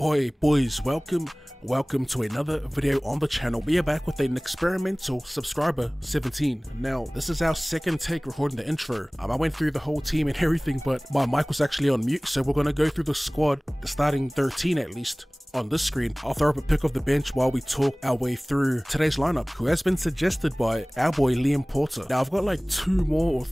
Oi boys, welcome, welcome to another video on the channel. We are back with an experimental subscriber 17. Now, this is our second take recording the intro. Um, I went through the whole team and everything, but my mic was actually on mute, so we're gonna go through the squad, the starting 13 at least, on this screen. I'll throw up a pick of the bench while we talk our way through today's lineup, who has been suggested by our boy Liam Porter. Now, I've got like two more, or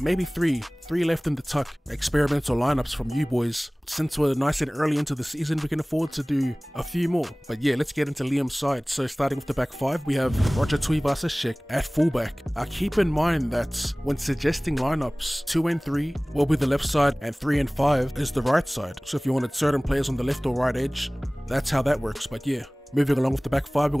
maybe three, three left in the tuck experimental lineups from you boys. Since we're nice and early into the season, we can afford to do a few more. But yeah, let's get into Liam's side. So starting with the back five, we have Roger Tuivasa-Sheck at fullback. Uh, keep in mind that when suggesting lineups, two and three will be the left side and three and five is the right side. So if you wanted certain players on the left or right edge, that's how that works. But yeah, Moving along with the back five, we've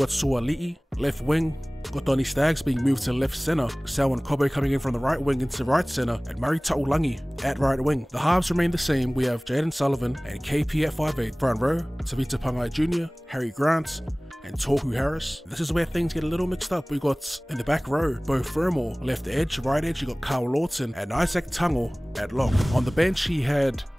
got Suali'i, left wing. Got Donny Staggs being moved to left centre. Selwyn Cobbo coming in from the right wing into right centre. And Murray Taulagi at right wing. The halves remain the same. We have Jayden Sullivan and KP at 5'8. Front row, Tevita Pangai Jr., Harry Grant, and Tohu Harris. This is where things get a little mixed up. We got in the back row, Beau Fermor, left edge, right edge, you got Kyle Lawton and Isaac Tungle at lock. On the bench, he had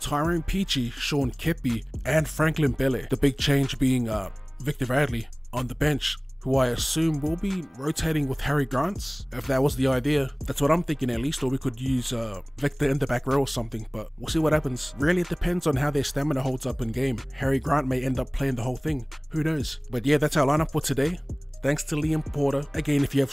Tyrone Peachey, Sean Kepi, and Franklin Pele. The big change being uh, Victor Radley on the bench, who I assume will be rotating with Harry Grants, if that was the idea. That's what I'm thinking at least, or we could use uh, Victor in the back row or something, but we'll see what happens. Really, it depends on how their stamina holds up in game. Harry Grant may end up playing the whole thing, who knows. But yeah, that's our lineup for today. Thanks to Liam Porter. Again, if you have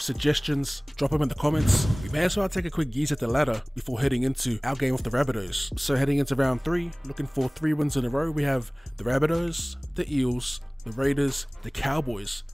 suggestions, drop them in the comments. We may as well take a quick gaze at the ladder before heading into our game with the Rabbitohs. So heading into round three, looking for three wins in a row, we have the Rabbitohs, the Eels, the Raiders, the Cowboys,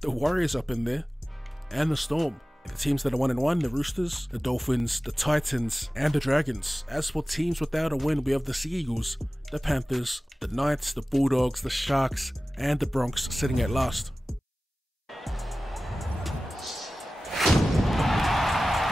the Warriors up in there, and the Storm. The teams that are 1 and 1, the Roosters, the Dolphins, the Titans, and the Dragons. As for teams without a win, we have the Sea Eagles, the Panthers, the Knights, the Bulldogs, the Sharks, and the Broncos sitting at last.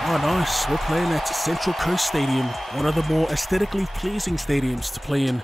Oh, nice. We're playing at Central Coast Stadium, one of the more aesthetically pleasing stadiums to play in,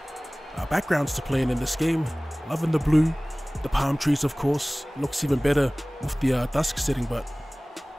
uh, backgrounds to play in in this game. Loving the blue, the palm trees, of course, looks even better with the uh, dusk setting, but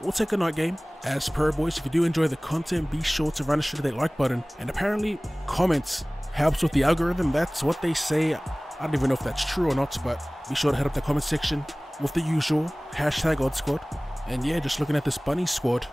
we'll take a night game. As per, boys, if you do enjoy the content, be sure to run straight that like button. And apparently, comments helps with the algorithm. That's what they say. I don't even know if that's true or not, but be sure to head up the comment section with the usual hashtag odd squad. And yeah, just looking at this bunny squad,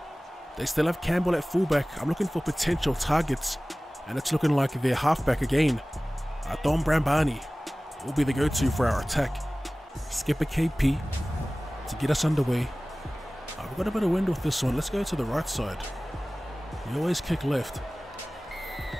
they still have Campbell at fullback. I'm looking for potential targets, and it's looking like their halfback again. Uh, Don Brambani will be the go-to for our attack. Skip a KP to get us underway. Uh, we've got a bit of wind with this one. Let's go to the right side. We always kick left.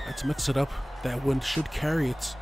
Let's mix it up. That wind should carry it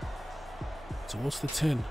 towards the 10.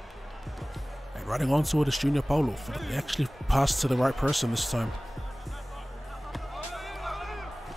And riding onto it is Junior Paulo. They actually passed to the right person this time.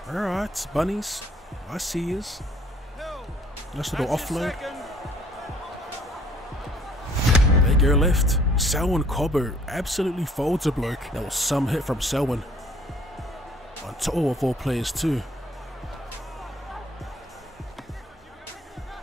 Alright, bunnies. I see yous. Nice little offload. Go left. Selwyn Cobbo absolutely folds a bloke. That was some hit from Selwyn. On total of all players too.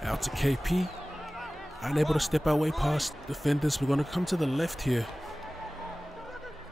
Out to KP. Unable to step our way past defenders. We're going to come to the left here.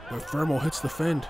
Where Fermor hits the fend.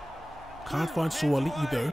Can't find Suali'i though.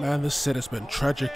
Man, this set has been tragic.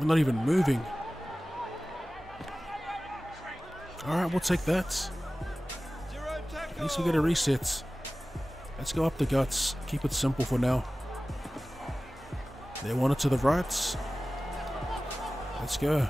We're not even moving. Alright, we'll take that. At least we get a reset. Let's go up the guts. Keep it simple for now. They want it to the right. Let's go.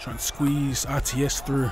Try and squeeze RTS through.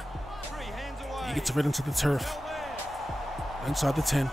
He gets right into the turf. Inside the 10.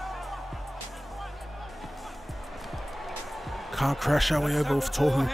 Can't crash our way over with Tohu.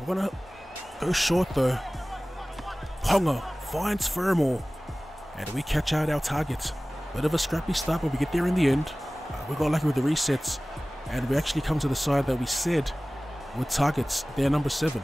We're gonna go short though. Ponga finds Fermor. And we catch out our target. Bit of a scrappy start, but we get there in the end. Uh, we got lucky with the resets. And we actually come to the side that we said with targets. They're number 7.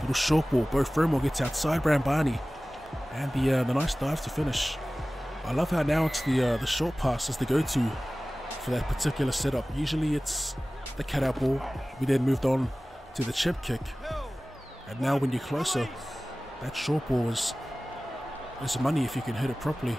Little short ball. Beau Fermor gets outside Brambani. And the uh, the nice dive to finish. I love how now it's the uh, the short pass is the go-to for that particular setup. Usually it's the cutout ball. We then moved on to the chip kick. And now when you're closer, that short ball is, is money if you can hit it properly.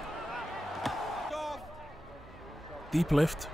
Deep left.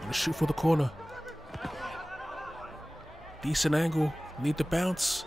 Gonna shoot for the corner. Decent angle. Need the bounce.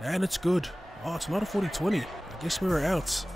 And it's good. Oh, it's not a 40-20. I guess we were out.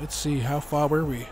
Let's see, how far were we?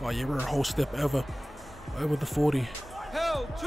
Oh yeah, we're a whole step ever over the 40.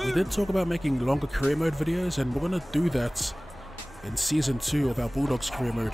We did talk about making longer career mode videos and we're gonna do that in season 2 of our Bulldogs career mode.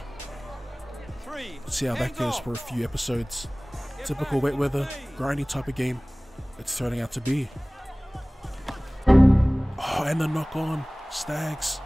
See how that goes for a few episodes. Typical wet weather, grindy type of game it's turning out to be. Oh, and the knock on. Staggs.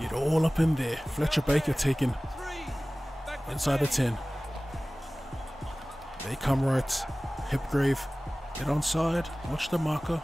Get all up in there. Fletcher Baker taken inside the 10. They come right. Hipgrave. Get onside. Watch the marker.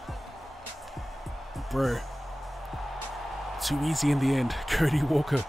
Bro. Too easy in the end. Cody Walker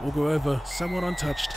will go over. Someone untouched.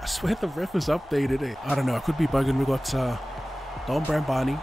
I swear the ref has updated. I don't know. I could be bugging. We got uh, Don Brambani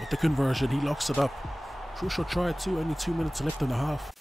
with the conversion. He locks it up. Crucial try too. Only two minutes left in the half.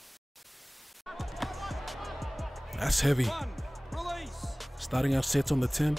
That's heavy. Starting our sets on the 10.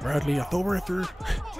Bradley, I thought we were through.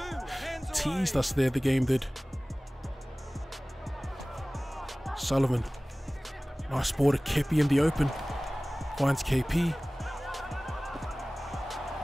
Teased us there, the game did. Sullivan. Nice ball to Kepi in the open. Finds KP.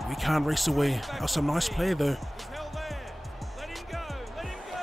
We can't race away. That was some nice play though.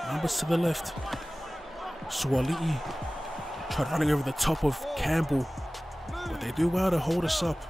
Numbers to the left. Suali'i tried running over the top of Campbell, but they do well to hold us up.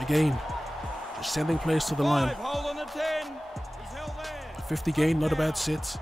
Again, just sending players to the line. 50 gain, not a bad sit.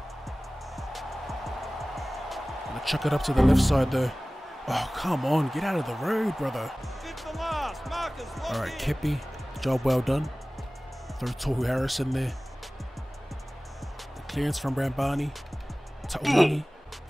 Gonna chuck it up to the left side though. Oh, come on, get out of the road, brother. All right, Kepi, job well done. Throw Tohu Harris in there. The clearance from Brambani. Taulagi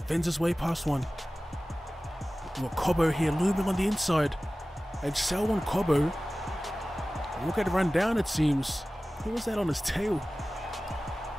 fends his way past one. Got Cobbo here looming on the inside. And Selwyn Cobbo will get run down, it seems. Who was that on his tail?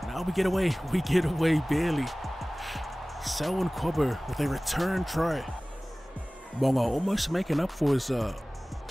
Now we get away. We get away barely. Selwyn Cobbo with a return try. Mongo almost making up for his uh,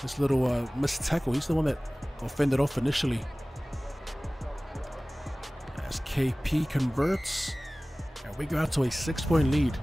his little uh, missed tackle. He's the one that got fended off initially. As KP converts, and we go out to a six-point lead.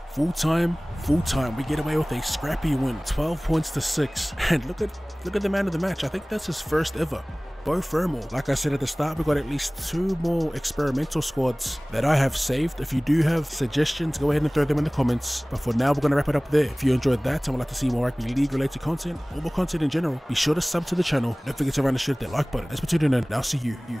Full time, full time. We get away with a scrappy win, 12 points to six. And look at look at the man of the match. I think that's his first ever. Beau Fermor. Like I said at the start, we've got at least two more experimental squads that I have saved. If you do have suggestions, go ahead and throw them in the comments. But for now, we're going to wrap it up there. If you enjoyed that and would like to see more rugby league related content or more content in general, be sure to sub to the channel. Don't forget to run the shit that like button. Let's for tuning in. And I'll see you. you, you,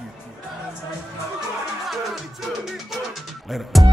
you. Later.